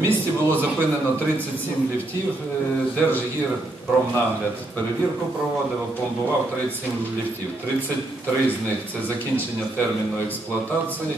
В місті було зупинено 37 ліфтів. Е, Держгір промнагляд перевірку проводив, опломбував 37 ліфтів. 33 з них це закінчення терміну експлуатації.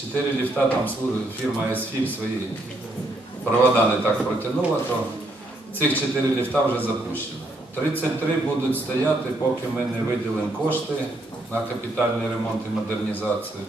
4 ліфта там фірма СФІП свої провода не так протягнула, то цих 4 ліфта вже запущено. 33 будуть стояти, поки ми не виділимо кошти на капітальний ремонт і модернізацію.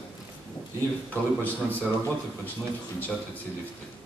І коли почнуться роботи, почнуть включати ці ліфти.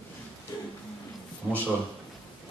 Тому що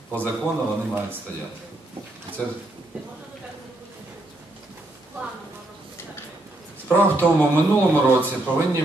по закону вони мають стояти. Це Справа в тому, в минулому році повинні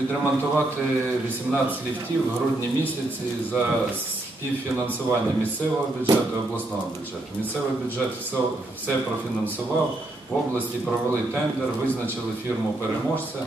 відремонтувати 18 ліфтів в грудні місяці за співфінансування місцевого бюджету обласного бюджету. Місцевий бюджет все, все профінансував, в області провели тендер, визначили фірму переможця,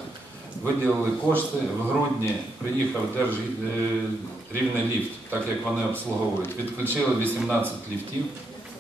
виділили кошти. В грудні приїхав держрівний ліфт, так як вони обслуговують. Відключили 18 ліфтів.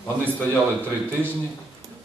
Вони стояли три тижні,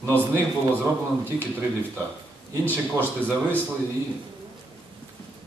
але з них було зроблено тільки три ліфта. Інші кошти зависли і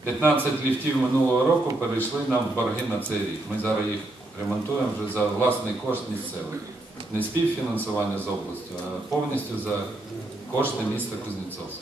15 ліфтів минулого року перейшли нам в борги на цей рік. Ми зараз їх ремонтуємо вже за власний кошт місцевий. Не співфінансування з областю, а повністю за кошти міста Кузнєцовська.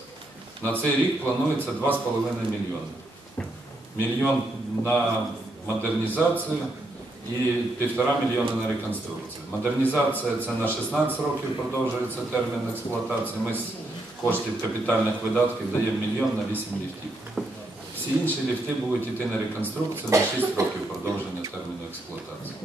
На цей рік планується 2,5 мільйони. Мільйон на модернізацію і півтора мільйона на реконструкцію. Модернізація це на 16 років продовжується термін експлуатації. Ми з коштів капітальних видатків даємо мільйон на 8 ліфтів. Всі інші ліфти будуть йти на реконструкцію на 6 років продовження терміну експлуатації.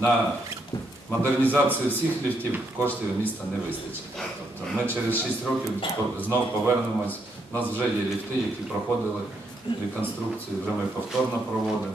На модернізацію всіх ліфтів коштів міста не вистачить. Тобто ми через 6 років знову повернемось. У нас вже є ліфти, які проходили реконструкцію, вже ми повторно проводимо.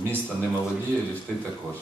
Місто не молодіє, ліфти також.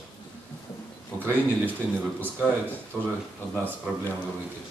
В Україні ліфти не випускають, теж одна з проблем великих.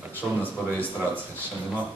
Так що в нас по реєстрації? Ще нема?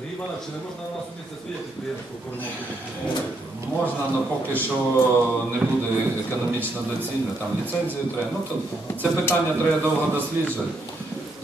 Сергій Іванович, чи не можна на нас місці своє підприємство оформити? Можна, але поки що не буде економічно доцільно, там ліцензію треба. Ну, то це питання треба довго досліджувати.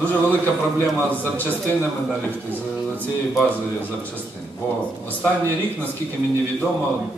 Дуже велика проблема з запчастинами на ліфти, з цією базою запчастин. Бо останній рік, наскільки мені відомо,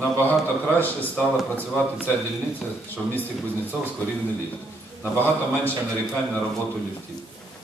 набагато краще стала працювати ця дільниця, що в місті Кузнєцовську рівний ліфт. Набагато менше нарікань на роботу ліфтів.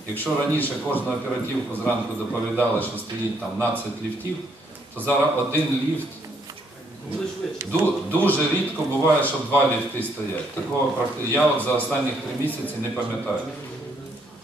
Якщо раніше кожну оперативку зранку доповідали, що стоїть там 12 ліфтів, то зараз один ліфт Дуже рідко буває, що два ліфти стоять. Такого я от за останні три місяці не пам'ятаю.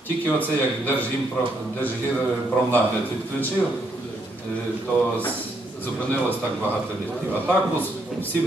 Тільки оце як Держгірпромнагляд відключив, е, то зупинилось так багато ліфтів. А так всі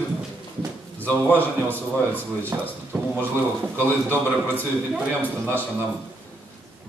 зауваження усувають своєчасно. Тому, можливо, коли добре працює підприємство, наше нам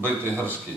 бити горшки.